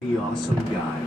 The awesome guy.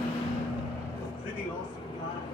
Pretty awesome guy.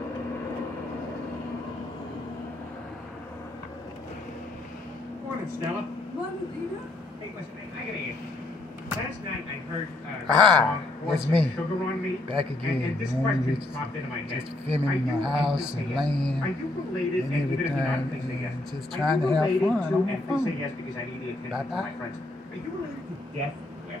Morning, Stella. Morning, Peter. Hey, listen, I, I gotta ask you. Last night I heard uh, Ah, song it's me. Sugar on Me. Back again, and this man. question popped into my head. just filming Are in you, my house and land Are you related, and and even if you're not, everything, please say yes. just trying to have fun To, on the and please say phone. yes because I need the attention Bye-bye. of my friends. Are you related to Death Wicked?